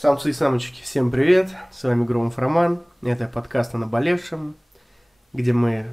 Самцы и самочки, всем привет! С вами Громов Роман. Это подкаст о наболевшем, где мы,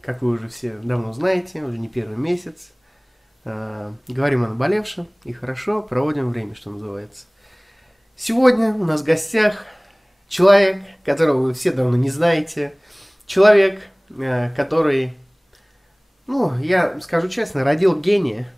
как вы уже все давно знаете, уже не первый месяц, э, говорим о наболевшем и хорошо проводим время, что называется. Сегодня у нас в гостях человек, которого вы все давно не знаете, человек, э, который, ну, я скажу честно, родил гения.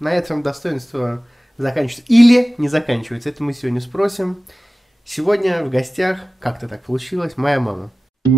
На этом достоинство заканчивается или не заканчивается. Это мы сегодня спросим. Сегодня в гостях, как-то так получилось, моя мама. О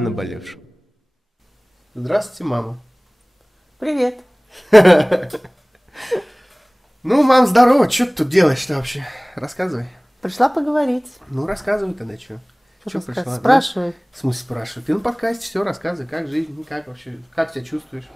наболевшем. Здравствуйте, мама. Привет. Ну, мам, здорово. Что ты тут делаешь-то вообще? Рассказывай. Пришла поговорить. Ну, рассказывай тогда, что. Что пришла? Спрашивай. В смысле спрашиваю? Ты на подкасте все рассказывай, как жизнь, как вообще, как себя чувствуешь?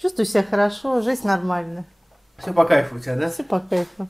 Чувствую себя хорошо, жизнь нормальная. Все по кайфу у тебя, да? Все по кайфу.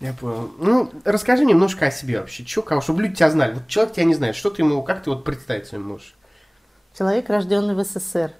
Я понял. Ну, расскажи немножко о себе вообще. Че, кого, чтобы люди тебя знали. Вот человек тебя не знает. Что ты ему, как ты вот представить себе можешь? Человек, рожденный в СССР.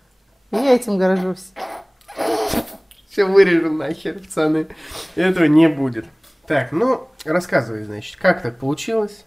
И я этим горжусь. Все вырежу нахер, пацаны. Этого не будет. Так, ну, рассказывай, значит, как так получилось?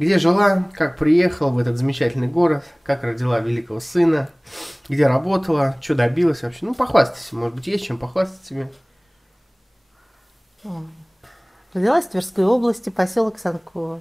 Где жила, как приехала в этот замечательный город, как родила великого сына, где работала, что добилась вообще. Ну, похвастайся, может быть, есть чем похвастать тебе. Родилась в Тверской области, поселок Санково.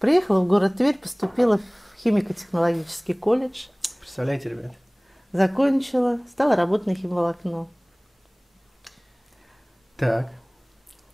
Приехала в город Тверь, поступила в химико-технологический колледж. Представляете, ребят? Закончила, стала работать на химволокно. Так.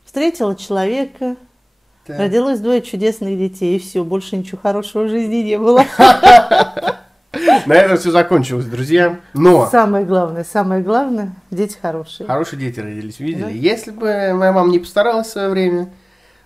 Встретила человека, так. родилось двое чудесных детей, и все, больше ничего хорошего в жизни не было. На этом все закончилось, друзья. Но Самое главное, самое главное, дети хорошие. хорошие дети родились, видели? Да. Если бы моя мама не постаралась в свое время,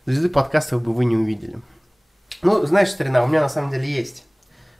звезды подкастов бы вы не увидели. Ну, знаешь, старина, у меня на самом деле есть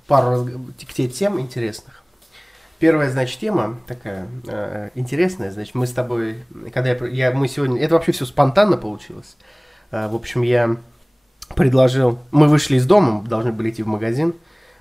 пару разг- тем интересных. Первая, значит, тема такая э, интересная. Значит, мы с тобой, когда я, я- мы сегодня, это вообще все спонтанно получилось. Э, в общем, я предложил, мы вышли из дома, должны были идти в магазин.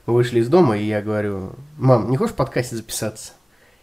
Мы вышли из дома, и я говорю, мам, не хочешь в подкасте записаться?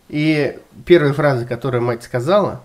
И первая фраза, которую мать сказала,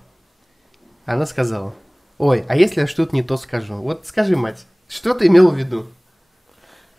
она сказала, ой, а если я что-то не то скажу? Вот скажи, мать, что ты имела в виду?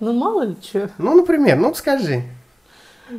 Ну, мало ли что. Ну, например, ну скажи.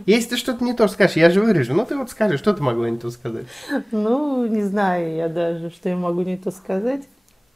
Если ты что-то не то скажешь, я же вырежу. Ну, ты вот скажи, что ты могла не то сказать? Ну, не знаю я даже, что я могу не то сказать.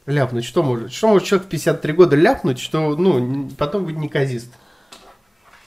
Ляпнуть, что может? Что может человек в 53 года ляпнуть, что, ну, потом быть неказист?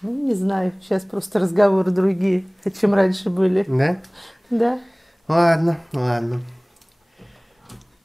Ну, не знаю, сейчас просто разговоры другие, чем раньше были. Да? Да. Ладно, ладно.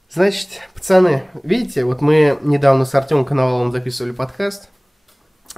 Значит, пацаны, видите, вот мы недавно с Артемом Коноваловым записывали подкаст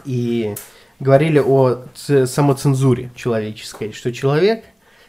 и говорили о самоцензуре человеческой, что человек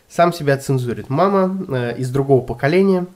сам себя цензурит. Мама э, из другого поколения,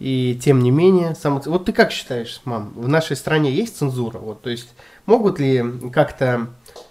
и тем не менее, само... вот ты как считаешь, мам, в нашей стране есть цензура? Вот, то есть могут ли как-то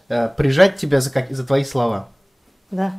э, прижать тебя за, как... за твои слова? Да.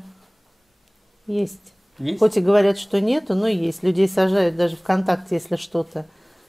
Есть. Есть? Хоть и говорят, что нету, но есть. Людей сажают даже ВКонтакте, если что-то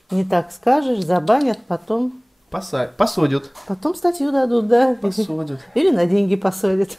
не так скажешь, забанят, потом, Поса- Посадят. потом статью дадут, да. Посадят. Или на деньги посадят.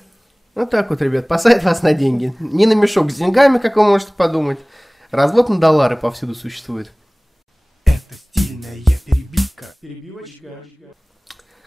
Вот так вот, ребят, посадят вас на деньги. Не на мешок с деньгами, как вы можете подумать. Развод на доллары повсюду существует. Это стильная перебивка. Перебивочка.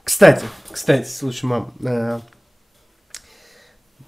Кстати, кстати, слушай, мам, э,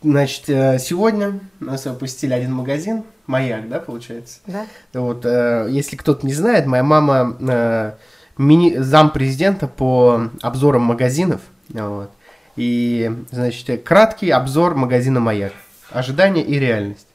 значит, э, сегодня нас выпустили один магазин, Маяк, да, получается? Да. Вот, э, если кто-то не знает, моя мама э, мини, зампрезидента по обзорам магазинов, вот. И, значит, краткий обзор магазина Маяк. Ожидания и реальность.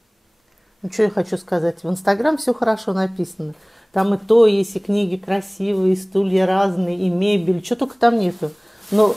Ну, что я хочу сказать. В Инстаграм все хорошо написано. Там и то есть, и книги красивые, и стулья разные, и мебель. Что только там нету. Но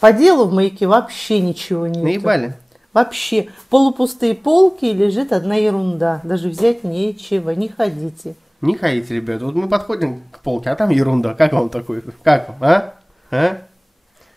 по делу в маяке вообще ничего нету. Наебали. Вообще. Полупустые полки и лежит одна ерунда. Даже взять нечего. Не ходите. Не ходите, ребят. Вот мы подходим к полке, а там ерунда. Как вам такой? Как вам, а? А?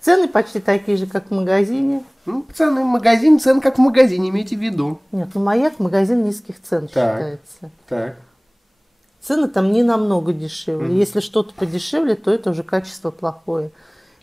Цены почти такие же, как в магазине. Ну, цены в магазин, цен как в магазине, имейте в виду. Нет, ну маяк магазин низких цен Так. считается. Так. Цены там не намного дешевле. Мгм. Если что-то подешевле, то это уже качество плохое.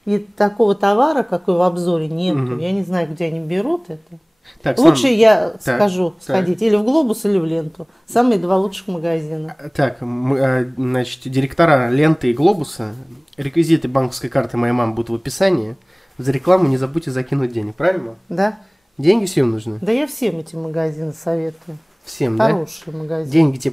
И такого товара, какой в обзоре, нет. Мгм. Я не знаю, где они берут это. Так, Лучше Слан- я Так, скажу так. сходить или в Глобус, или в Ленту. Самые два лучших магазина. Так, мы, э, значит, директора ленты и глобуса, реквизиты банковской карты моей мамы будут в описании. За рекламу не забудьте закинуть денег, правильно? Да? Деньги всем нужны? Да я всем эти магазины советую. Всем, да? Хорошие магазины. Деньги тебе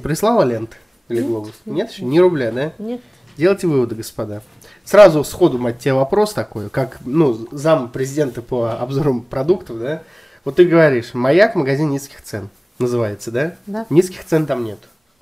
прислала лента или Нет, глобус? нет, Нет еще? Ни рубля, да? Нет. Делайте выводы, господа. Сразу сходу, мать, тебе вопрос такой, как, ну, зам президента по обзору продуктов, да? Вот ты говоришь, маяк, магазин низких цен, называется, да? Да. Низких цен там нет.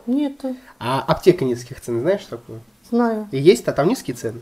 Нету. А аптека низких цен, знаешь такую? Знаю. И есть, а там низкие цены?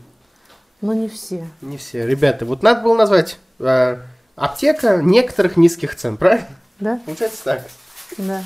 Но не все. Не все. Ребята, вот надо было назвать э, аптека некоторых низких цен, правильно? Да? Получается так. Да.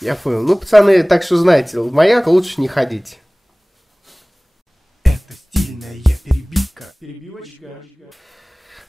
Я понял. Ну, пацаны, так что знаете, в маяк лучше не ходить. Это стильная перебивка. Перебивочка.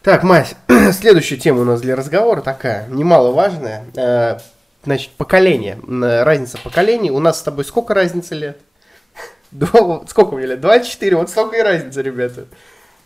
Так, Мась, следующая тема у нас для разговора такая, немаловажная. Э, значит, поколение. М, Разница поколений. У нас с тобой сколько разницы лет? Два- сколько мне лет? 24. Вот столько и разница, ребята.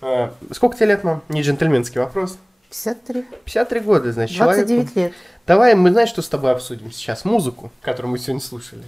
Э, сколько тебе лет, мам? Не джентльменский вопрос. 53. 53 года, значит, человеку. 29 лет. Давай мы, знаешь, что с тобой обсудим сейчас? Музыку, которую мы сегодня слушали.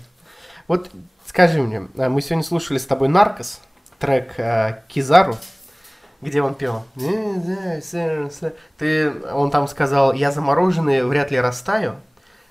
Вот скажи мне, мы сегодня слушали с тобой «Наркос», трек э, Кизару, где он пел. Ты, он там сказал, я замороженный, вряд ли растаю.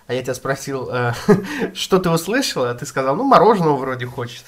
А я тебя спросил, э, что ты услышала? А ты сказал, ну, мороженого вроде хочет.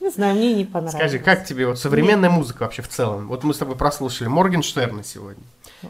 Не знаю, мне не понравилось. Скажи, как тебе вот современная музыка вообще в целом? Вот мы с тобой прослушали Моргенштерна сегодня.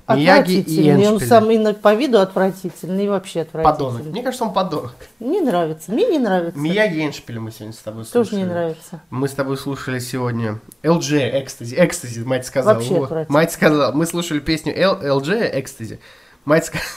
Мияги и Отвратительный. Он сам и по виду отвратительный, и вообще отвратительный. Подонок. Мне кажется, он подонок. Не нравится. Мне не нравится. Мияги и Эншпиля мы сегодня с тобой слушали. Тоже не нравится. Мы с тобой слушали сегодня LG Ecstasy. Ecstasy, мать сказала. Вообще отвратительно. Мать сказала. Мы слушали песню LG Ecstasy. Мать сказала.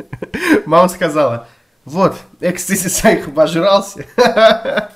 Мама сказала, вот, Ecstasy Сайк обожрался.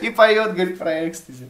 И поет, говорит, про Ecstasy.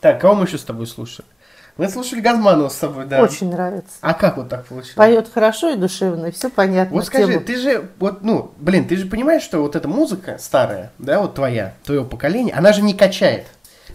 Так, кого мы еще с тобой слушали? Мы слушали Газманова с тобой, да. Очень нравится. А как вот так получилось? Поет хорошо и душевно, и все понятно. Вот скажи, ты же, вот, ну, блин, ты же понимаешь, что вот эта музыка старая, да, вот твоя, твоего поколения, она же не качает.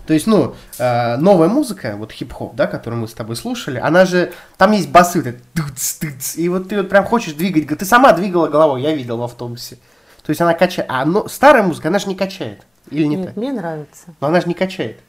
То есть, ну, э, новая музыка, вот хип-хоп, да, которую мы с тобой слушали, она же, там есть басы, вот тыц, тыц, и вот ты вот прям хочешь двигать, ты сама двигала головой, я видел в автобусе. То есть она качает, а но, старая музыка, она же не качает, или не Нет, так? мне нравится. Но она же не качает.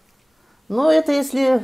Ну, это если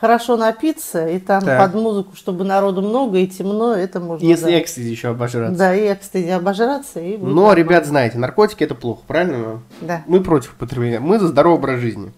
хорошо напиться, и там Так. под музыку, чтобы народу много и темно, это можно. Если да. экстази еще обожраться. Да, и, кстати, обожраться. И Но, нормально. ребят, знаете, наркотики это плохо, правильно? Да. Мы против употребления, мы за здоровый образ жизни.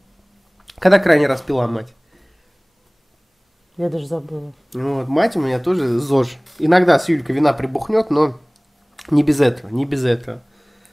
Когда крайний раз пила мать? Я даже забыла. Ну Вот, мать у меня тоже ЗОЖ. Иногда с Юлькой вина прибухнет, но не без этого, не без этого.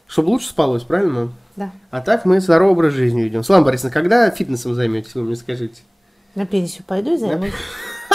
Чтобы лучше спалось, правильно? Да. А так мы здоровый образ жизни ведем. Слава Борисовна, когда фитнесом займетесь, вы мне скажите? На пенсию пойду и займусь.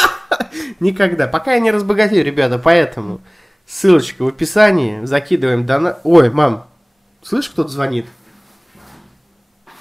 Никогда. Пока я не разбогатею, ребята, поэтому ссылочка в описании, закидываем дона... Ой, мам, слышишь, кто-то звонит?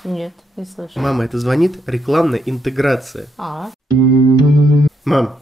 Нет, не слышу. Мама, это звонит рекламная интеграция. А, Мам,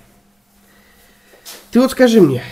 ты вот скажи мне,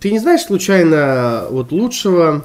ты не знаешь случайно вот лучшего,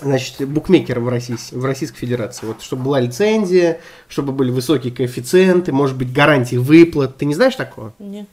значит, букмекера в, России, в Российской Федерации? Вот, чтобы была лицензия, чтобы были высокие коэффициенты, может быть, гарантии выплат. Ты не знаешь такого? нет.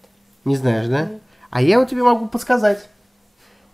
Не знаешь, да? А я вот тебе могу подсказать.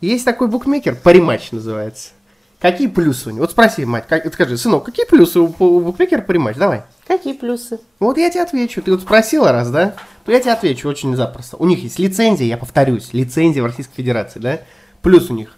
Есть такой букмекер, париматч называется. Какие плюсы у него? Вот спроси, мать, как, скажи, сынок, какие плюсы у, у букмекера париматч? Давай. Какие плюсы? Вот я тебе отвечу. Ты вот спросила раз, да? То я тебе отвечу очень запросто. У них есть лицензия, я повторюсь, лицензия в Российской Федерации, да? Плюс у них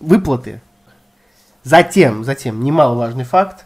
выплаты. Затем, затем, немаловажный факт,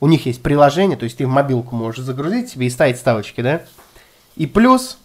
у них есть приложение, то есть ты в мобилку можешь загрузить себе и ставить ставочки, да? И плюс,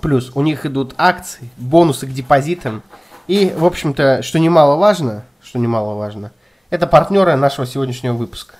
плюс у них идут акции, бонусы к депозитам. И, в общем-то, что немаловажно, что немаловажно, это партнеры нашего сегодняшнего выпуска.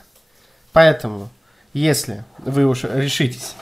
Поэтому, если вы уж решитесь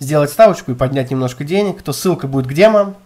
сделать ставочку и поднять немножко денег, то ссылка будет где, мам?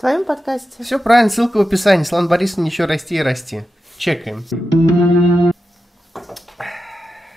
В твоем подкасте. Все правильно, ссылка в описании. Слан Борисовна, еще расти и расти. Чекаем.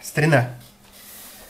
Старина.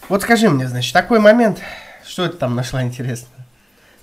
Вот скажи мне, значит, такой момент, что это там нашла интересно?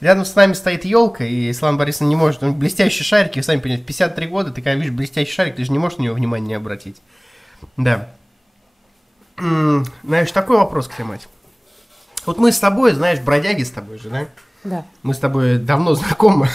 Рядом с нами стоит елка, и Ислам Борисовна не может. Он блестящий шарик, вы сами понимаете, в 53 года, ты когда видишь блестящий шарик, ты же не можешь на него внимания не обратить. Да. Знаешь, такой вопрос к мать. Вот мы с тобой, знаешь, бродяги с тобой же, да? Да. Мы с тобой давно знакомы.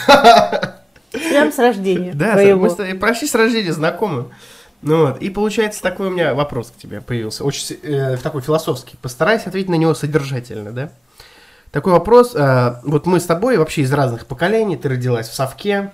Прям с рождения Да, мы с тобой почти с рождения знакомы. Ну вот, и получается такой у меня вопрос к тебе появился, очень э, такой философский. Постарайся ответить на него содержательно, да? Такой вопрос, э, вот мы с тобой вообще из разных поколений, ты родилась в Совке,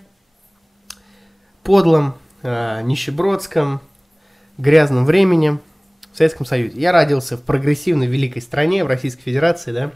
подлом, э, нищебродском, грязном времени в Советском Союзе. Я родился в прогрессивной великой стране, в Российской Федерации, да?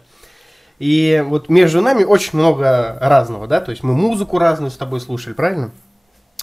И вот между нами очень много разного, да? То есть мы музыку разную с тобой слушали, правильно?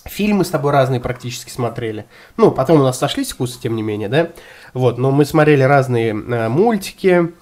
Фильмы с тобой разные практически смотрели. Ну, потом у нас сошлись вкусы, тем не менее, да? Вот, но мы смотрели разные э, мультики,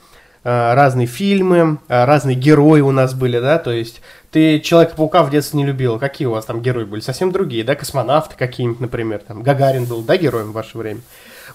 э, разные фильмы, э, разные герои у нас были, да? То есть ты Человека-паука в детстве не любила. Какие у вас там герои были? Совсем другие, да? Космонавты какие-нибудь, например. Там Гагарин был, да, героем в ваше время?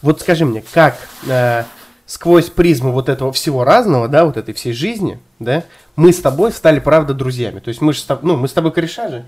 Вот скажи мне, как э, сквозь призму вот этого всего разного, да, вот этой всей жизни, да, мы с тобой стали, правда, друзьями. То есть мы же с тобой, ну, мы с тобой кореша же.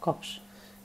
Как же?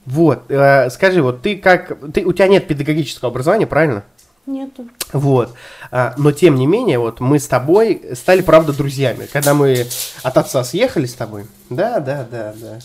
Вот, э, скажи, вот ты как, ты, у тебя нет педагогического образования, правильно? Нету. Вот, А, но тем не менее, вот мы с тобой стали, правда, друзьями. Когда мы от отца съехали с тобой, да, да, да, да,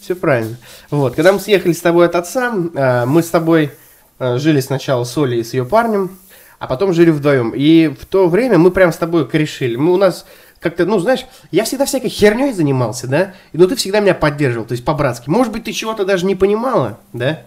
все правильно. Вот, когда мы съехали с тобой от отца, а, мы с тобой а, жили сначала с Олей и с ее парнем, а потом жили вдвоем. И в то время мы прям с тобой корешили. Мы у нас как-то, ну, знаешь, я всегда всякой херней занимался, да, но ты всегда меня поддерживал, то есть по-братски. Может быть, ты чего-то даже не понимала, да,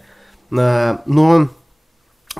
А, но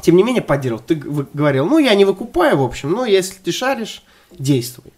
тем не менее поддерживал. Ты говорил, ну, я не выкупаю, в общем, но если ты шаришь, действуй.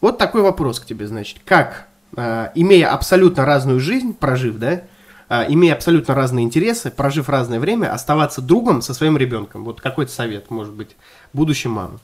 Вот такой вопрос к тебе, значит. Как, а, имея абсолютно разную жизнь, прожив, да, имея абсолютно разные интересы, прожив разное время, оставаться другом со своим ребенком? Вот какой-то совет, может быть, будущей мамы.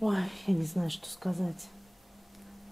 Ой, я не знаю, что сказать.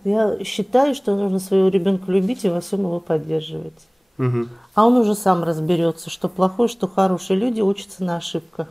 Я считаю, что нужно своего ребенка любить и во всем его поддерживать. Мгм. А он уже сам разберется, что плохое, что хорошее. Люди учатся на ошибках.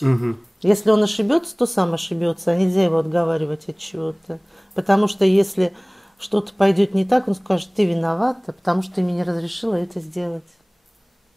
Мгм. Если он ошибется, то сам ошибется, а нельзя его отговаривать от чего-то. Потому что если что-то пойдет не так, он скажет, ты виновата, потому что ты мне не разрешила это сделать.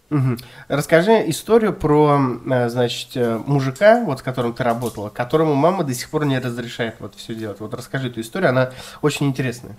Мгм. Расскажи историю про, э, значит, э, мужика, вот с которым ты работала, которому мама до сих пор не разрешает вот все делать. Вот расскажи эту историю, она очень интересная.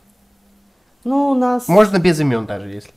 Ну, у нас Можно без имен даже, если.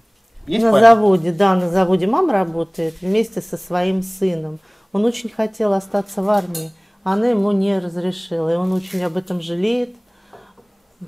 Есть на парень? заводе, да, на заводе мама работает вместе со своим сыном. Он очень хотел остаться в армии, а она ему не разрешила, и он очень об этом жалеет.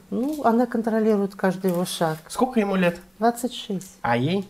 Ну, она контролирует каждый его шаг. Сколько ему лет? 26. А ей?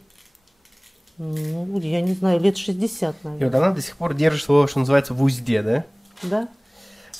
Ну, я не знаю, лет 60, И наверное. вот она до сих пор держит его, что называется, в узде, да? Да?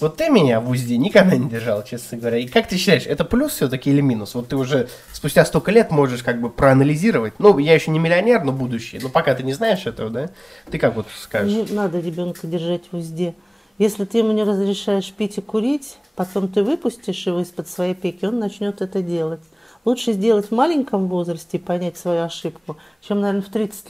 Вот ты меня в узде никогда не держал, честно говоря. И как ты считаешь, это плюс все-таки или минус? Вот ты уже спустя столько лет можешь как бы проанализировать. Ну, я еще не миллионер, но будущее. Но пока ты не знаешь этого, да? Ты как вот скажешь? Не надо ребенка держать в узде. Если ты ему не разрешаешь пить и курить, потом ты выпустишь его из-под своей опеки, он начнет это делать. Лучше сделать в маленьком возрасте и понять свою ошибку, чем, наверное, в 30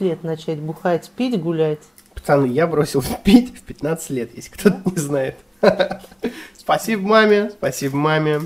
лет начать бухать, пить, гулять. Пацаны, я бросил пить в 15 лет, если кто-то не знает. Спасибо маме, спасибо маме.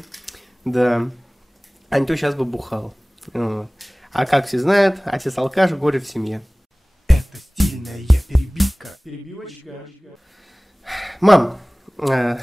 Да. А не то сейчас бы бухал. А как все знают, отец алкаш, горе в семье. Это стильная перебивка. Перебивочка. Мам, э,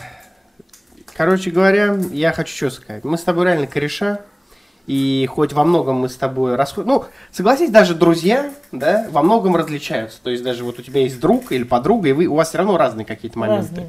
короче говоря, я хочу что сказать. Мы с тобой реально кореша. И хоть во многом мы с тобой расходим... Ну, согласись, даже друзья, да, во многом различаются. То есть даже вот у тебя есть друг или подруга, и вы, у вас все равно разные какие-то моменты. Разные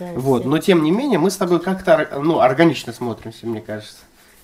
да, Вот, но тем не менее, мы с тобой как-то, ну, органично смотримся, мне кажется.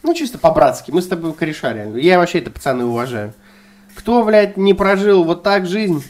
Ну, чисто по-братски, мы с тобой кореша реально. Я вообще это, пацаны, уважаю. Кто, блядь, не прожил вот так жизнь,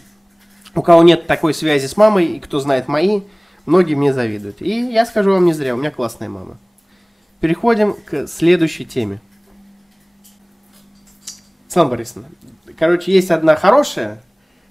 у кого нет такой связи с мамой, и кто знает мои, многие мне завидуют. И я скажу вам не зря, у меня классная мама. Переходим к следующей теме. Слава Борисовна, короче, есть одна хорошая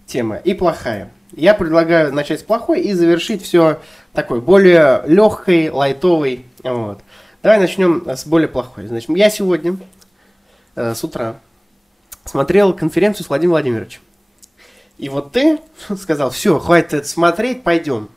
тема и плохая. Я предлагаю начать с плохой и завершить все такой более легкой, лайтовой. Вот. Давай начнем с более плохой. Значит, я сегодня э, с утра смотрел конференцию с Владимиром Владимировичем. И вот ты сказал, все, хватит это смотреть, пойдем.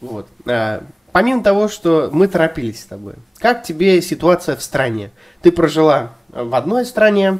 Вот. А, помимо того, что мы торопились с тобой, как тебе ситуация в стране? Ты прожила в одной стране,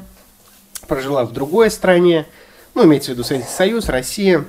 прожила в другой стране, ну, имеется в виду Советский Союз, Россия.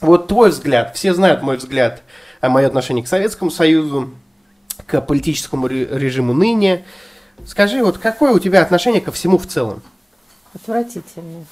Вот твой взгляд, все знают мой взгляд, а мое отношение к Советскому Союзу, к политическому ре- режиму ныне. Скажи, вот какое у тебя отношение ко всему в целом? Отвратительные.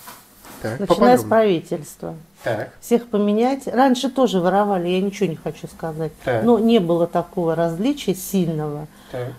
Так, Начиная с правительства. Так. Всех поменять. Раньше тоже воровали, я ничего не хочу сказать. Так. Но не было такого различия сильного. Так.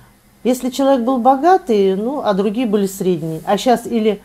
Если человек был богатый, ну, а другие были средние. А сейчас или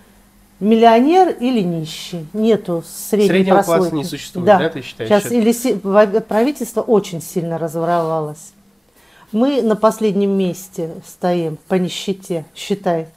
миллионер, или нищий. Нету средней Среднего класса прослойки. не существует, да, ты считаешь? Сейчас Это- или правительство очень сильно разворовалось. Мы на последнем месте стоим по нищете, считай.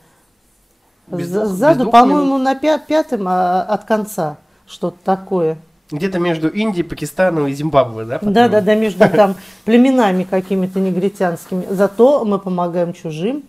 Без двух- Сзаду, по-моему, на пя- пятом а, от конца что-то такое. Где-то между Индией, Пакистаном и Зимбабве, да? Да, да, да, между там племенами какими-то негритянскими. Зато мы помогаем чужим,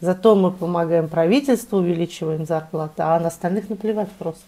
зато мы помогаем правительству, увеличиваем зарплаты, а на остальных наплевать просто.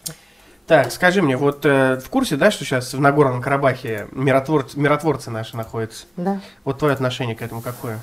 Так, скажи мне, вот э, в курсе, да, что сейчас в Нагорном Карабахе миротворцы, миротворцы наши находятся? Да. Вот твое отношение к этому какое?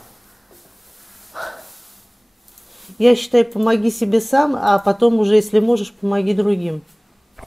Я считаю, помоги себе сам, а потом уже, если можешь, помоги другим.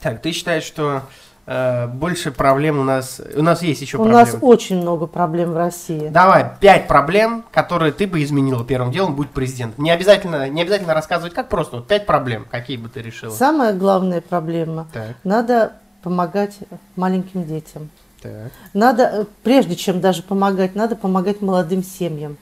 Так, ты считаешь, что э, больше проблем у нас... У нас есть еще У проблемы. нас очень много проблем в России. Давай, пять проблем, которые ты бы изменила первым делом, будь президентом. Не обязательно, не обязательно рассказывать, как просто. Вот пять проблем, какие бы ты решила. Самая главная проблема Так, – надо помогать маленьким детям. так, Надо, э, прежде чем даже помогать, надо помогать молодым семьям.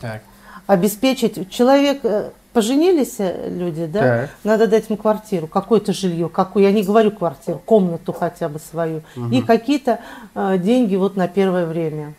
так. Обеспечить. Человек, э, поженились э, люди, да? Так. Надо дать им квартиру, какое-то жилье, какую, я не говорю квартиру, комнату хотя бы свою. И какие-то э, деньги вот на первое время.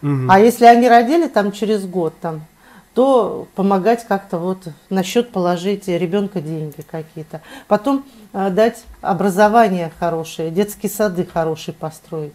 Мгм. А если они родили там через год, там, то помогать как-то вот на счет положить ребенка деньги какие-то. Потом э, дать образование хорошее, детские сады хорошие построить.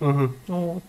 Мгм. Вот.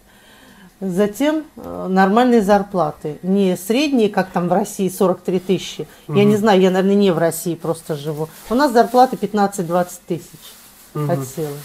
Затем э, нормальные зарплаты. Не средние, как там в России, 43 тысячи. Я не знаю, я, наверное, не в России просто живу. У нас зарплаты 15-20 тысяч от силы.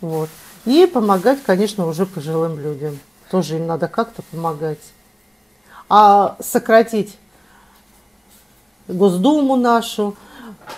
Вот. И помогать, конечно, уже пожилым людям. Тоже им надо как-то помогать. А сократить Госдуму нашу,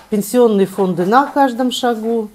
пенсионные фонды на каждом шагу,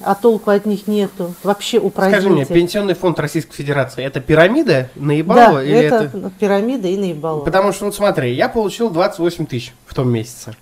а толку от них нету. Вообще упразднить. Скажи мне. Пенсионный фонд Российской Федерации это пирамида наебала Да, или это, это... пирамида и наебало. Потому что, вот смотри, я получил 28 тысяч в том месяце.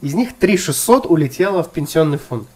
Из них 3 600 улетело в пенсионный фонд.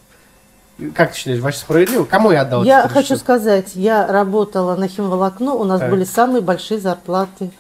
Как ты считаешь, вообще справедливо? Кому я отдал Я эти 3 хочу 600? сказать, я работала на химволокно, у нас Так. были самые большие зарплаты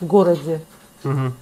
в городе. Мгм,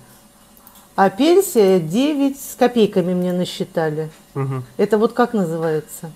А пенсия 9 с копейками мне насчитали. мгм. Это вот как называется?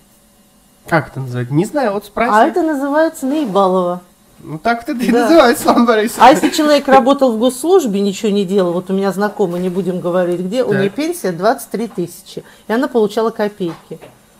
Как это называется? Не знаю, вот спроси. А это называется наебалово. Ну так это и Да. называется, Слава Борисовна. А если человек работал в госслужбе, ничего не делал, вот у меня знакомый, не будем говорить, где, у Так. нее пенсия 23 тысячи, и она получала копейки.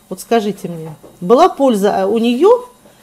Вот скажите мне, была польза а, у нее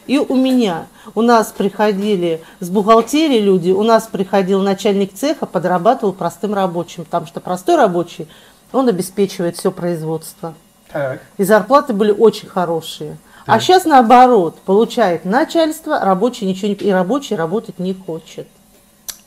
и у меня? У нас приходили с бухгалтерии люди, у нас приходил начальник цеха, подрабатывал простым рабочим, потому что простой рабочий, он обеспечивает все производство. Так. И зарплаты были очень хорошие. А сейчас наоборот, получает начальство, рабочий ничего не... И рабочий работать не хочет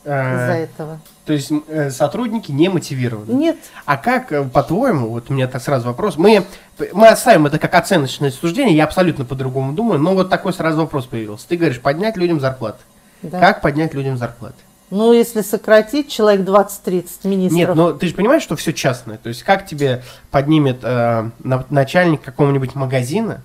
из-за Э, этого. То есть э, сотрудники не мотивированы. Нет. А как, э, по-твоему, вот у меня так сразу вопрос, мы, мы оставим это как оценочное суждение, я абсолютно по-другому думаю, но вот такой сразу вопрос появился. Ты говоришь, поднять людям зарплаты. Да. Как поднять людям зарплаты? Ну, если сократить, человек 20-30 министров. Нет, но ты же понимаешь, что все частное. То есть как тебе поднимет э, на- начальник какого-нибудь магазина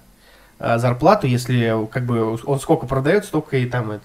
э, зарплату, если как бы он сколько продает, столько и там это,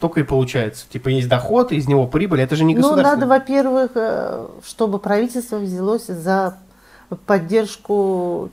столько и получается. Типа есть доход, из него прибыль, это же не Ну, государство. надо, во-первых, э, чтобы правительство взялось за поддержку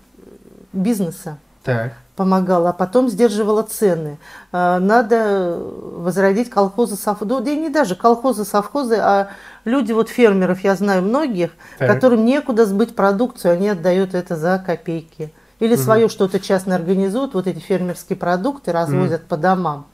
бизнеса, Так. помогало, а потом сдерживало цены. Э, Надо возродить колхозы, совхозы, да и не даже колхозы, совхозы, а люди, вот фермеров, я знаю многих, Так. которым некуда сбыть продукцию, они отдают это за копейки. Или свое что-то частно организуют, вот эти фермерские продукты развозят по домам.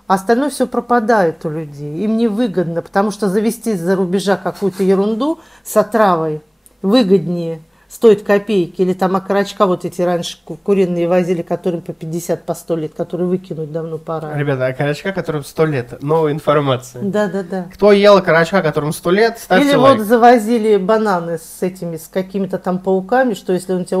А остальное все пропадает у людей. Им невыгодно, потому что завести из-за рубежа какую-то ерунду с отравой выгоднее, стоит копейки. Или там окорочка вот эти раньше ку- куриные возили, которым по 50, по 100 лет, которые выкинуть давно пора. Ребята, а карачка, которым сто лет, новая информация. Да-да-да. Кто ел карачка, которому сто лет, ставьте Или лайк. вот завозили бананы с этими, с какими-то там пауками, что если он тебя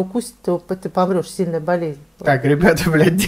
укусит, то ты помрешь, сильная болезнь. Так, ребята, блядь,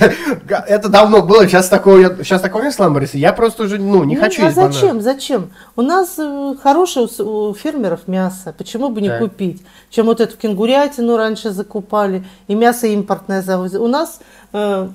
это давно было, сейчас такого, сейчас такого нет сламбариса. Я просто уже, ну, не Ну, хочу а зачем? Зачем? У нас э, хорошее у, фермеров мясо. Почему бы не Так. купить? Чем вот эту кенгурятину раньше закупали, и мясо импортное завозили. У нас э,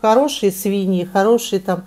хорошие свиньи, хорошие там,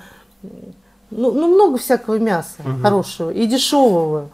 ну, ну, много всякого мяса хорошего и дешевого.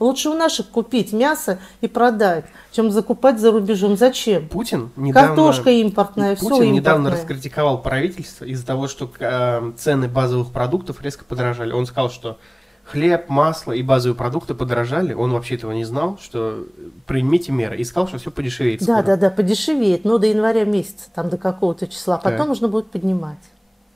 Лучше у наших купить мясо и продать, чем закупать за рубежом. Зачем? Путин недавно... Картошка импортная, все Путин недавно импортное. раскритиковал правительство из-за того, что э, цены базовых продуктов резко подорожали. Он сказал, что хлеб, масло и базовые продукты подорожали. Он вообще этого не знал, что примите меры. И сказал, что все подешевеет. Да, скоро. да, да, подешевеет, но до января месяца, там до какого-то числа. Потом Так. нужно будет поднимать.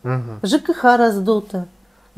Мгм. ЖКХ раздуто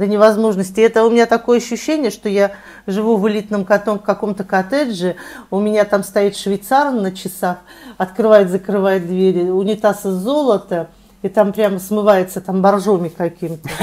до невозможности. Это у меня такое ощущение, что я живу в элитном каком-то коттедже, у меня там стоит швейцар на часах, открывает, закрывает двери, унитаз из золота, и там прямо смывается там боржоми каким-то.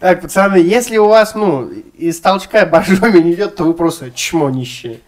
Так, пацаны, если у вас, ну, из толчка боржоми не идет, то вы просто чмо нищие.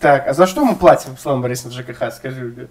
Так, а за что мы платим, Слава Борисовна, ЖКХ, скажи мне?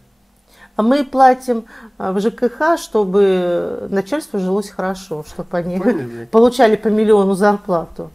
А мы платим а, в ЖКХ, чтобы начальству жилось хорошо, чтобы они Поняли? получали по миллиону зарплату.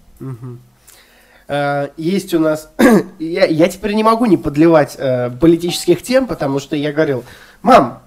Э, Есть у нас... я, я теперь не могу не подливать э, политических тем, потому что я говорил, мам,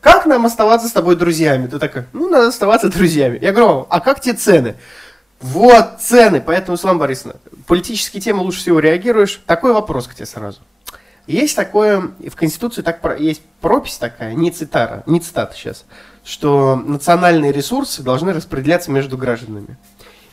как нам оставаться с тобой друзьями? Ты такая, ну, надо оставаться друзьями. Я говорю, «Мам, а как те цены? Вот цены. Поэтому, Слава Борисовна, политические темы лучше всего реагируешь. Такой вопрос к тебе сразу. Есть такое, в Конституции так, есть пропись такая, не цитара, не цитата сейчас, что национальные ресурсы должны распределяться между гражданами.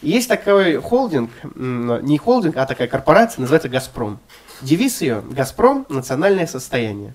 И Есть такой холдинг, не холдинг, а такая корпорация, называется «Газпром». Девиз ее «Газпром. Национальное состояние».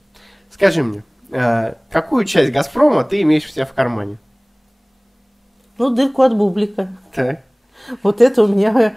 Скажи мне, э, какую часть «Газпрома» ты имеешь у себя в кармане? Ну, дырку от бублика. Так. Вот это у меня,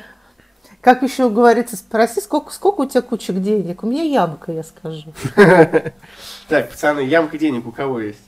как еще говорится, спроси, сколько, сколько у тебя кучек денег? У меня ямка, я скажу. Так, пацаны, ямка денег у кого есть?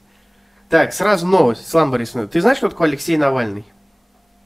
Так, сразу новость, Слава Борисовна. Ты знаешь, что такое Алексей Навальный?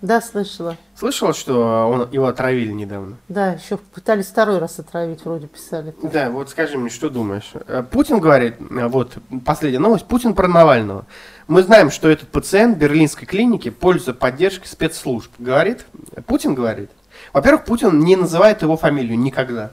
Да, слышала. Слышал, что он, его отравили недавно? Да, еще пытались второй раз отравить, вроде писали. Да, вот скажи мне, что думаешь? Э, Путин говорит, э, вот последняя новость, Путин про Навального. Мы знаем, что этот пациент берлинской клиники пользуется поддержкой спецслужб. Говорит, Путин говорит. Во-первых, Путин не называет его фамилию никогда.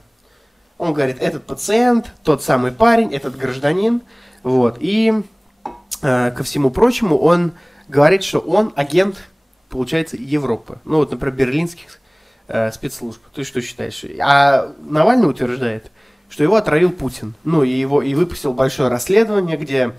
Он говорит, этот пациент, тот самый парень, этот гражданин. Вот. И э, ко всему прочему, он говорит, что он агент, получается, Европы. Ну вот, например, берлинских э, спецслужб. Ты что считаешь? А Навальный утверждает, что его отравил Путин. Ну, и его и выпустил большое расследование, где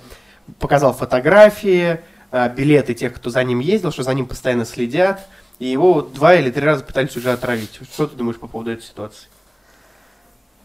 показал фотографии, э, билеты тех, кто за ним ездил, что за ним постоянно следят. И его два или три раза пытались уже отравить. Что ты думаешь по поводу этой ситуации?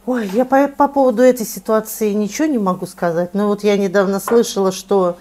Ой, я по, по поводу этой ситуации ничего не могу сказать. Но вот я недавно слышала, что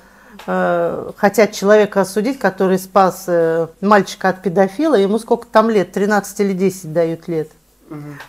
э, хотят человека осудить, который спас э, мальчика от педофила. Ему сколько там лет? 13 или 10 дают лет.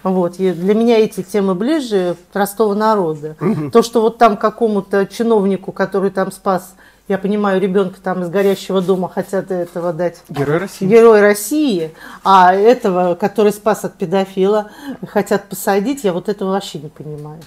Вот, и для меня эти темы ближе простого народа. То, что вот там какому-то чиновнику, который там спас, я понимаю, ребенка там из горящего дома хотят этого дать Герой России. Герой России, а этого, который спас от педофила, хотят посадить, я вот этого вообще не понимаю.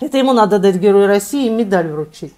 Это ему надо дать Герой России и медаль вручить.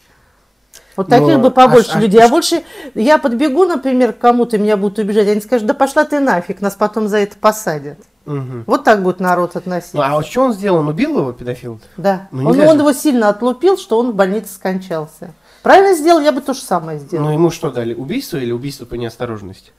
Вот Но- таких бы побольше а- а людей. А что- больше я подбегу, например, к кому-то, меня будут убежать, они скажут, да пошла ты нафиг, нас потом за это посадят. Мгм. Вот так будет народ относиться. Ну, а вот что он сделал? Он убил его, педофил? Да. Ну, он, он его сильно отлупил, что он в больнице скончался. Правильно сделал, я бы то же самое Ну, сделала. ему что дали? Убийство или убийство по неосторожности?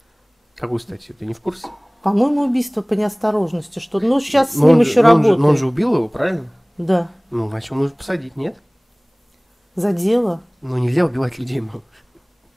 Какую статью? Ты не в курсе? По-моему, убийство по неосторожности. Что, ну, сейчас с Но ним он же- еще но он же- работает. но он же убил его, правильно? Да. Ну, значит, нужно посадить, нет? За дело. Ну, нельзя убивать людей, мам.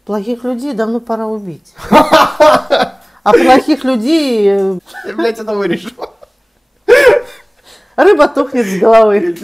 Плохих людей давно пора убить. А плохих людей э, Я, блядь, это вырежу. рыба тухнет с головы.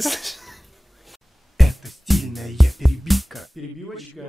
Перебивочка.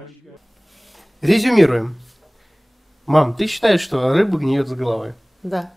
Резюмируем. Мам, ты считаешь, что рыба гниет с головы? Да.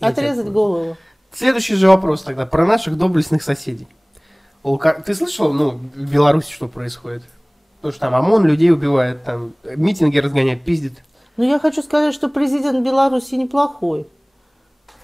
Я Отрезать голову. Следующий же вопрос тогда про наших доблестных соседей. Лука- Ты слышал, ну, в Беларуси что происходит? То, что там ОМОН людей убивает, там митинги разгоняет, пиздит. Но я хочу сказать, что президент Беларуси неплохой.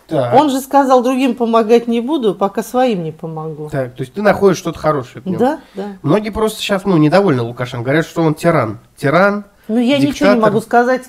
Так. Он же сказал, другим помогать не буду, пока своим не помогу. Так, то есть ты находишь что-то хорошее в нем. Да, да. Многие просто сейчас, ну, недовольны Лукашенко. Говорят, что он тиран. Тиран. Ну, я ничего не Диктатор. могу сказать.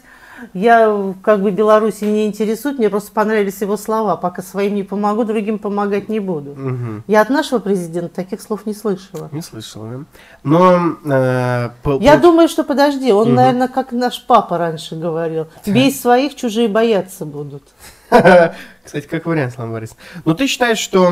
Я как бы Беларуси не интересует, мне просто понравились его слова. Пока своим не помогу, другим помогать не буду. Мгм. Я от нашего президента таких слов не слышала. Не слышал, да? Но... э, по- Я по- думаю, что подожди, он, Мгм. наверное, как наш папа раньше говорил. Бей своих, чужие бояться будут. Кстати, как вариант, Слава Борисовна. Но ты считаешь, что...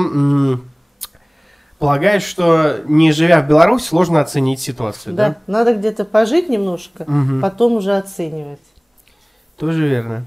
Полагаешь, что не живя в Беларуси, сложно оценить ситуацию, да? Да, надо где-то пожить немножко, потом уже оценивать. Тоже верно.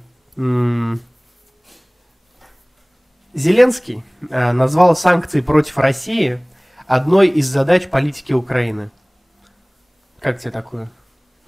Зеленский э, назвал санкции против России одной из задач политики Украины. Как тебе такое?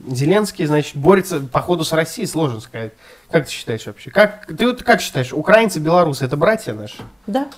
Зеленский, значит, борется по ходу с Россией, сложно сказать. Как ты считаешь вообще? Как, ты вот как считаешь, украинцы, белорусы это братья наши? Да,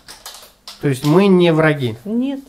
То есть мы не враги. нет.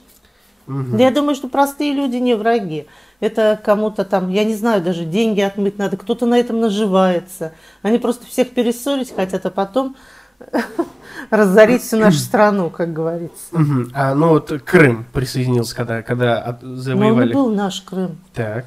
Мгм. Да я думаю, что простые люди не враги. Это кому-то там, я не знаю, даже деньги отмыть надо, кто-то на этом наживается. Они просто всех перессорить хотят, а потом разорить всю нашу страну, как говорится. А, ну вот Крым присоединился, когда, когда от- Но он и завоевали. был наш Крым. Так,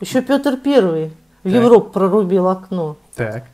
Еще Петр Первый в Так. Европу прорубил окно. так.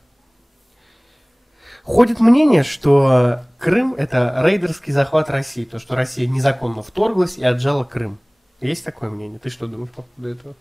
Ходит мнение, что Крым это рейдерский захват России, то, что Россия незаконно вторглась и отжала Крым. Есть такое мнение? Ты что думаешь по поводу этого?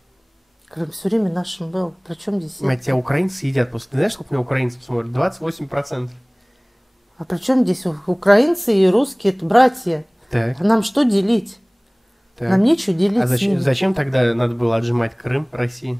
Крым все время нашим был. Причем здесь? Мать, тебя украинцы едят просто. Ты знаешь, сколько меня украинцев смотрят? 28%. А при чем здесь украинцы и русские? Это братья. Так, А нам что делить? так. Нам нечего делить а зачем, зачем тогда надо было отжимать Крым России?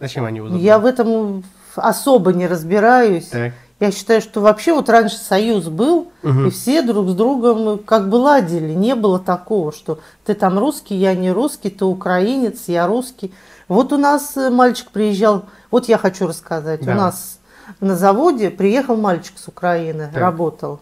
Зачем они его забрали? Я в этом особо не разбираюсь. Так. Я считаю, что вообще вот раньше союз был, Мгм. и все друг с другом как бы ладили. Не было такого, что ты там русский, я не русский, ты украинец, я русский. Вот у нас э, мальчик приезжал, вот я хочу рассказать. Да. У нас на заводе приехал мальчик с Украины, Так. работал.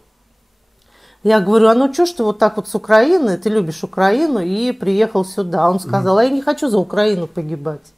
Я говорю, а ну что, что вот так вот с Украины, ты любишь Украину и приехал сюда. Он сказал, а я не хочу за Украину погибать.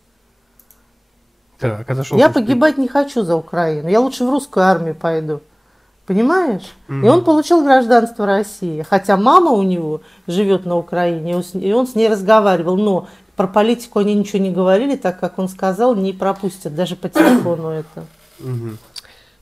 Так, за что Я погибать не хочу за Украину. Я лучше в русскую армию пойду. Понимаешь? И Мгм. он получил гражданство России. Хотя мама у него живет на Украине, и он с- и ней разговаривал. Но про политику они ничего не говорили, так как он сказал, не пропустят даже по телефону это. Мгм.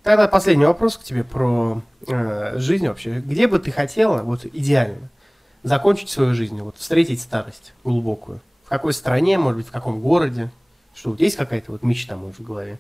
Тогда последний вопрос к тебе про э, жизнь вообще. Где бы ты хотела, вот идеально, закончить свою жизнь, вот встретить старость глубокую? В какой стране, может быть, в каком городе? Что, вот есть какая-то вот мечта, может, в голове?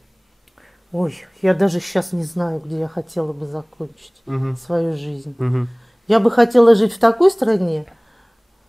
Ой, я даже сейчас не знаю, где я хотела бы закончить Мгм. свою жизнь. Мгм. Я бы хотела жить в такой стране,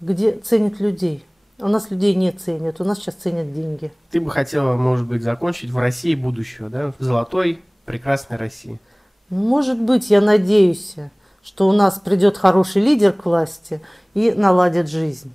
где ценят людей. У нас людей не ценят, у нас сейчас ценят деньги. Ты бы хотела, может быть, закончить в России будущего, да? В золотой, прекрасной России. Может быть, я надеюсь, что у нас придет хороший лидер к власти и наладит жизнь.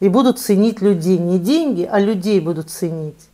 И будут ценить людей. Не деньги, а людей будут ценить.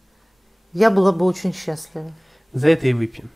Я была бы очень счастлива. За это и выпьем.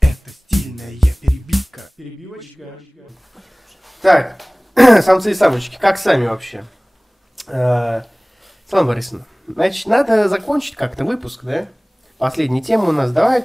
Это стильная перебивка. Перебивочка. Так, самцы и самочки, как сами вообще? Э, Светлана Борисовна, значит, надо закончить как-то выпуск, да? Последняя тема у нас. Давай,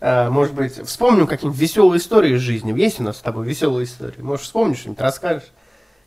э, может быть, вспомним какие-нибудь веселые истории из жизни. Есть у нас с тобой веселые истории? Может, вспомнишь что-нибудь, расскажешь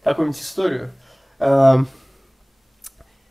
какую-нибудь историю?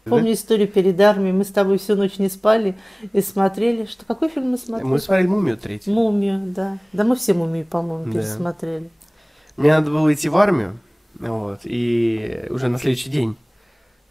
Помню историю перед армией. Мы с тобой всю ночь не спали и смотрели. Что, какой фильм мы смотрели? Мы смотрели «Мумию» третью. Мумию, да. Да мы все мумию, по-моему, Да. пересмотрели. Мне надо было идти в армию, вот, и уже на следующий день.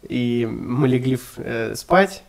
И мы легли э, спать,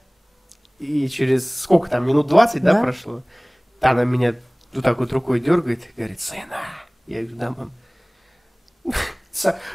и через сколько там, минут 20, да, Да. прошло? Она меня вот так вот рукой дергает и говорит, сына. Я говорю, да, мам.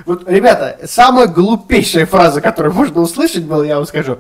Вот, ребята, самая глупейшая фраза, которую можно услышать была, я вам скажу.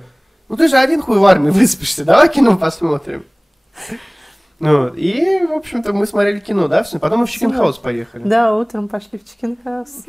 Ну ты же один хуй в армии выспишься, давай кино посмотрим. Ну, и, в общем-то, мы смотрели кино, да, потом мы в Chicken House поехали. Да, утром пошли в Chicken House.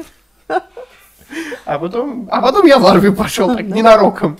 А потом, а потом я в армию пошел, так ненароком.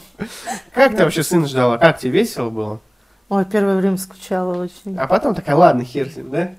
Как ты вообще сын ждала? Как тебе весело было? Ой, первое время скучала очень. А потом такая, ладно, хер с ним, да?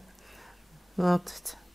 Вот.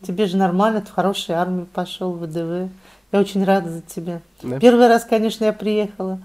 Тебе же нормально, ты в хорошую армию пошел, в ВДВ. Я очень рада за тебя. Да. Первый раз, конечно, я приехала.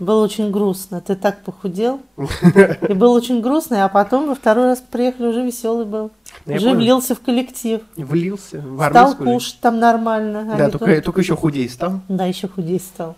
Было очень грустно. Ты так похудел. И было очень грустно, а потом во второй раз приехали, уже веселый был. Я Уже влился в коллектив. Влился в Стал кушать там нормально. а Да, не только, то- только еще худее стал. Да, еще худее стал.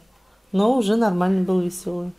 Но уже нормально был веселый.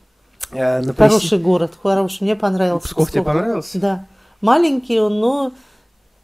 Э, на Хороший город, хороший. Мне понравился. Псков тебе понравился? Да. Маленький он, но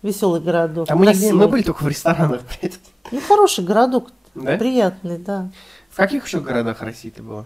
веселый городок. А мы, красивый. мы были только в ресторанах. Ну, хороший городок, Да? приятный, да. В каких еще городах России ты была?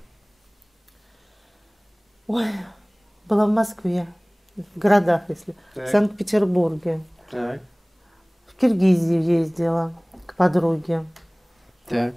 Ой, была в Москве, в городах, если. Так. В Санкт-Петербурге. Так. В Киргизию ездила к подруге. Так.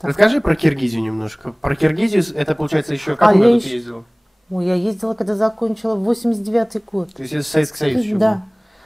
Так. Расскажи про Киргизию немножко. Про Киргизию это получается еще А, как я году ещё- ты ездила? Ой, я ездила, когда закончила, в 89 год. То есть это Советский Союз еще Да. был.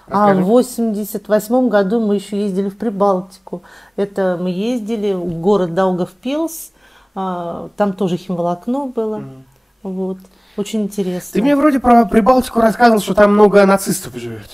А в 88 году мы еще ездили в Прибалтику. Это мы ездили в город Даугавпилс. а, Там тоже химволокно было. Мгм. Вот. Очень интересно. Ты мне вроде про Прибалтику рассказывал, что там много нацистов живет.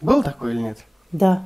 Было такое или нет? Да.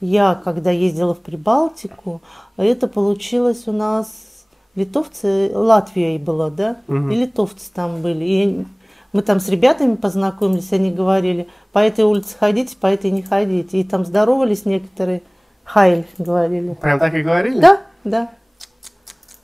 Я, когда ездила в Прибалтику, это получилось у нас литовцы, Латвия была, да? Мгм. И литовцы там были. И мы там с ребятами познакомились, они говорили, по этой улице ходите, по этой не ходите. И там здоровались некоторые, хайль говорили. Прям так и говорили? Да, да.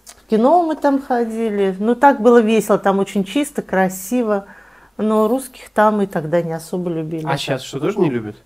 В кино мы там ходили. Ну, так было весело, там очень чисто, красиво. Но русских там и тогда не особо любили. А сейчас что, тоже не любят?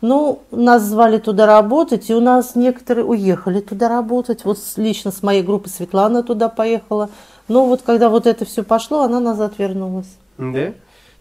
Ну, нас звали туда работать, и у нас некоторые уехали туда работать. Вот лично с моей группы Светлана туда поехала. Но вот когда вот это все пошло, она назад вернулась. Да?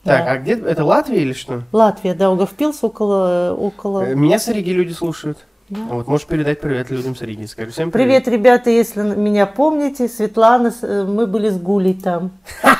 Так, Да. а где это Латвия или что? Латвия, да, Уговпилс около... около... Э, Меня с Риги люди слушают. Да. Вот, можешь передать привет людям с Риги. Скажи всем привет. Привет, ребята, если меня помните, Светлана, э, мы были с Гулей там.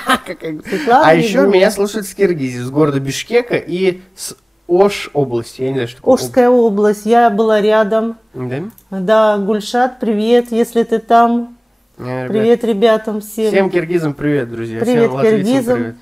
А еще меня слушают с Киргизии, с города Бишкека и с Ош области. Я не знаю, что такое. Ожская область, я была рядом. Да? Да, Гульшат, привет, если ты там. Э, Привет ребятам всем. Всем киргизам привет, друзья. Привет всем киргизам. привет.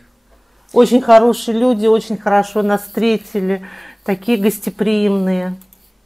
Очень хорошие люди, очень хорошо нас встретили. Такие гостеприимные.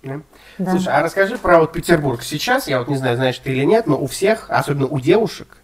Да? Да. Слушай, а расскажи про вот Петербург. Сейчас, я вот не знаю, знаешь ты или нет, но у всех, особенно у девушек,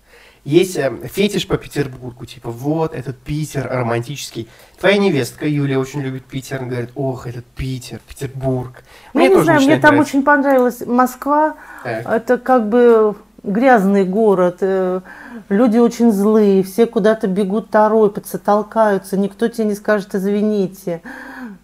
есть э, фетиш по Петербургу. Типа, вот, этот Питер романтический. Твоя невестка Юлия очень любит Питер. Она говорит, ох, этот Питер, Петербург. Ну, я не знаю, мне там нравиться. очень понравилась Москва. Так. Это как бы грязный город. э, Люди очень злые, все куда-то бегут, торопятся, толкаются. Никто тебе не скажет, извините.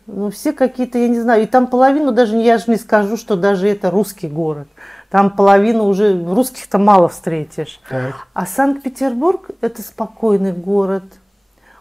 Ну, все какие-то, я не знаю. И там половину даже, я же не скажу, что даже это русский город. Там половину уже русских-то мало встретишь. Так. А Санкт-Петербург – это спокойный город.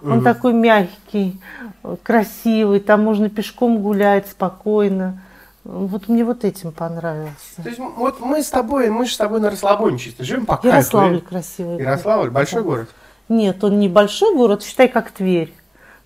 Он Мгм. такой мягкий, э, красивый, там можно пешком гулять спокойно. Вот мне вот этим понравился. То есть вот мы с тобой, мы же с тобой на расслабоне чисто живем по кайфу. Ярославль и- красивый. город. Ярославль, большой Да. город. Нет, он небольшой город, считай, как Тверь.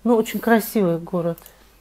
Но очень красивый город.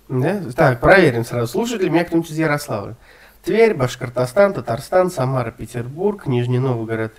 Да? Так, проверим сразу. Слушает ли меня кто-нибудь из Ярославля? Тверь, Башкортостан, Татарстан, Самара, Петербург, Нижний Новгород,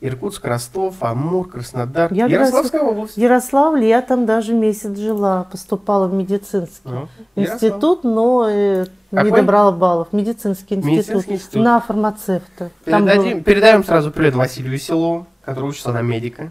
Иркутск, Ростов, Амур, Краснодар. Я Ярославская область. В Ярославле я там даже месяц жила, поступала в медицинский Ну, Ярославль. институт, но э, не добрала баллов. Медицинский институт. Медицинский институт. На фармацевта. Там был- Передадим, передаем сразу привет Василию Веселову, который учится на медика.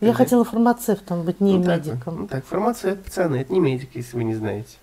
Я хотела фармацевтом быть, не Ну, так медиком. Ну, так, фармацевт, пацаны, это не медик, если вы не знаете.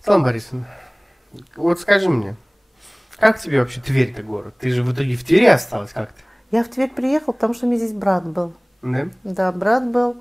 Светлана Борисовна, вот скажи мне, как тебе вообще Тверь-то город? Ты же в итоге в Твери осталась как-то, Я в Тверь приехала, потому что у меня здесь брат был. да? Да, брат был.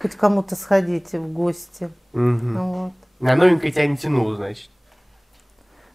Хоть кому-то сходите в гости. Ну, вот. На новенькое тебя не тянуло, значит.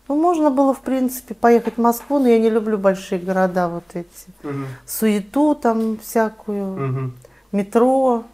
Ну, можно было, в принципе, поехать в Москву, но я не люблю большие города вот эти. Мгм. Суету там всякую, Мгм. метро.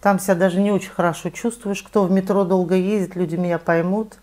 Там себя даже не очень хорошо чувствуешь. Кто в метро долго ездит, люди меня поймут.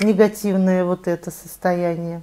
Негативное вот это состояние.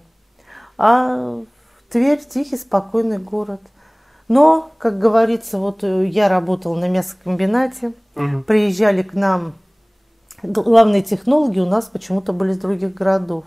А Тверь тихий, спокойный город. Но, как говорится, вот э, я работала на мясокомбинате, Мгм. приезжали к нам главные технологи у нас почему-то были из других городов.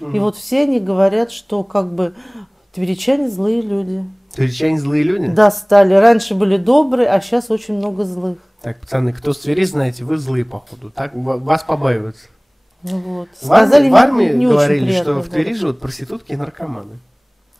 И Мгм. вот все они говорят, что как бы тверичане злые люди. Тверичане злые люди? Да, стали. Раньше были добрые, а сейчас очень много злых. Так, пацаны, кто с Твери, знаете, вы злые, походу. Так, ва- вас побаиваются. Ну вот. В армии, Сказали, в не- армии не очень говорили, что в Твери живут проститутки и наркоманы.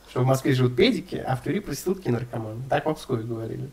Что в Москве живут педики, а в Твери проститутки и наркоманы. Так в Пскове говорили.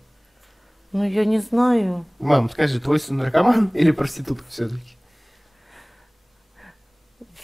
Ну, я не знаю. Мам, скажи, твой сын наркоман или проститутка все-таки?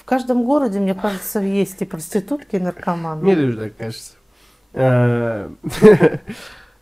в каждом городе, мне кажется, есть и проститутки, и наркоманы. Мне тоже так кажется. Э,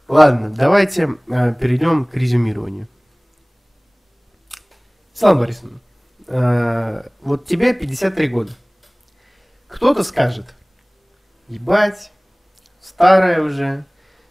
Ладно, давайте э, перейдем к резюмированию. Светлана Борисовна, э, вот тебе 53 года. Кто-то скажет, ебать, старая уже,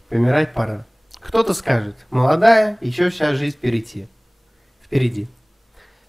помирать пора. Кто-то скажет, молодая, еще вся жизнь впереди. Впереди.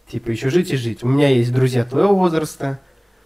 Типа, еще жить и жить. У меня есть друзья твоего возраста,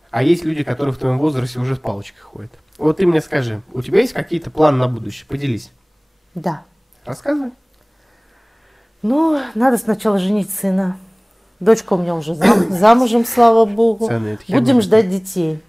а есть люди, которые в твоем возрасте уже с палочкой ходят. Вот ты мне скажи, у тебя есть какие-то планы на будущее? Поделись. Да. Рассказывай. Ну, надо сначала женить сына. Дочка у меня уже зам- замужем, слава богу. Будем ждать детей.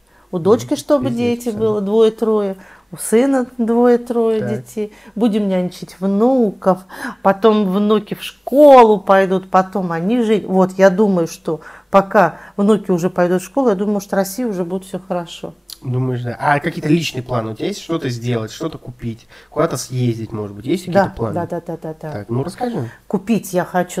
У дочки, чтобы пиздец, дети было двое-трое. У сына двое-трое Так. детей. Будем нянчить внуков. Потом внуки в школу пойдут. Потом они жить. Вот, я думаю, что пока внуки уже пойдут в школу, я думаю, что в России уже будет все хорошо. Думаешь, да. А какие-то личные планы? У тебя есть что-то сделать, что-то купить, куда-то съездить, может быть? Есть какие-то Да, планы? да, да, да, да, да. Так, ну расскажи. Купить я хочу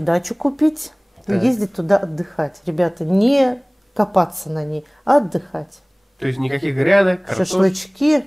дачу купить. Так. Ездить туда отдыхать. Ребята, не копаться на ней, а отдыхать. То есть никаких грядок, картофель. Шашлычки.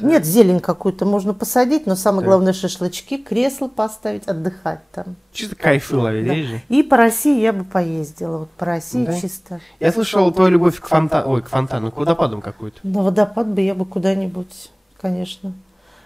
Нет, зелень какую-то можно посадить, но самое Так. главное шашлычки, кресло поставить, отдыхать там. Чисто кайфы ловить, Да. же? И по России я бы поездила. Вот по России Да? чисто. Я слышал твою любовь к фонтану, ой, к фонтану, к водопадам какой-то. На водопад бы я бы куда-нибудь, конечно,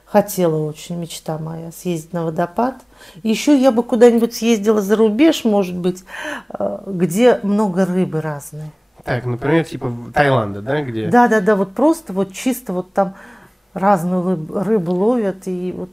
хотела очень, мечта моя, съездить на водопад. Еще я бы куда-нибудь съездила за рубеж, может быть, э, где много рыбы разной. Так, например, типа в Таиланда, да, где? Да, да, да, вот просто вот чисто вот там разную рыбу ловят и вот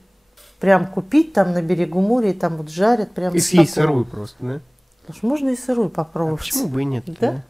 прям купить там на берегу моря и там вот жарят прям. И съесть такой- сырую просто, да? Слушай, можно и сырую А попробовать. почему бы и нет? Да?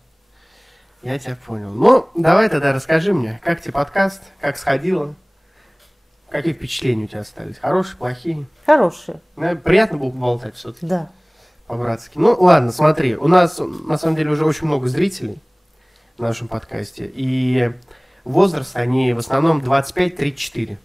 Я тебя понял. Ну, давай тогда расскажи мне, как тебе подкаст, как сходило, какие впечатления у тебя остались? Хорошие, плохие? Хорошие, Ну, приятно было поболтать все-таки. да. по-братски. Ну, ладно, смотри, у нас на самом деле уже очень много зрителей в нашем подкасте, и возраст они в основном 25-34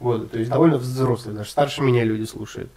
года, то есть довольно взрослые, даже старше меня люди слушают.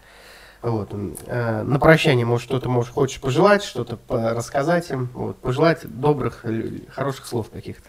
Вот. э, На прощание, может, что-то можешь, хочешь пожелать, что-то рассказать им, вот, пожелать добрых, хороших слов каких-то.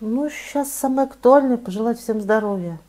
Ну, сейчас самое актуальное пожелать всем здоровья.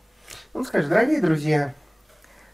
Ну, скажи, дорогие друзья,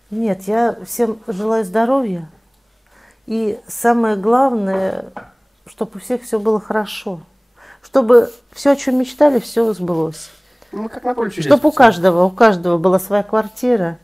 Нет, я всем желаю здоровья. И самое главное, чтобы у всех все было хорошо. Чтобы все, о чем мечтали, все сбылось. ну, как на. Чтобы у каждого, у каждого была своя квартира,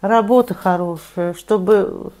работа хорошая, чтобы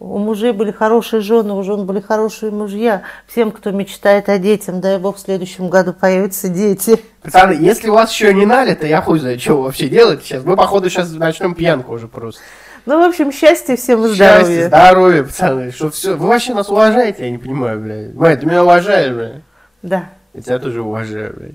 у мужей были хорошие жены, у жен были хорошие мужья. Всем, кто мечтает о детях, дай бог, в следующем году появятся дети. Пацаны, если у вас еще не налито, я хуй знаю, что вы вообще делаете сейчас. Мы, походу, сейчас начнем пьянку уже просто. Ну, в общем, счастья всем и Счастья, здоровья. здоровья, пацаны. Что все. Вы вообще нас уважаете, я не понимаю, блядь. Мать, ты меня уважаешь, блядь. Да. Я тебя тоже уважаю, блядь.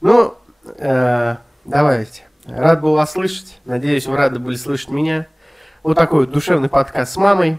Ну, э, давайте. Рад был вас слышать. Надеюсь, вы рады были слышать меня. Вот такой вот душевный подкаст с мамой.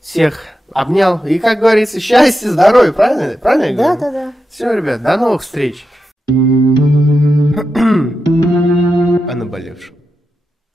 Всех обнял. И, как говорится, счастья, здоровья. Правильно? Правильно я Да, говорю? да, да. Все, ребят, до новых встреч. О наболевшем.